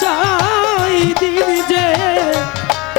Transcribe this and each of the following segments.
সাই দিন যে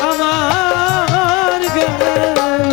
আমার গেল।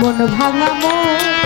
মন ভাঙা মন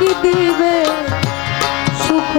কি দিবে সুখ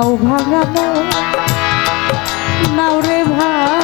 দাও ভাগাবো নাও। রে ভাগ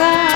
ভাঙা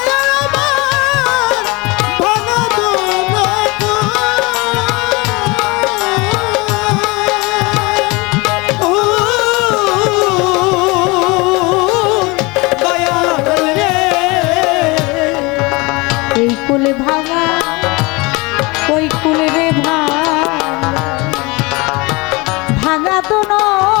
ভাঙা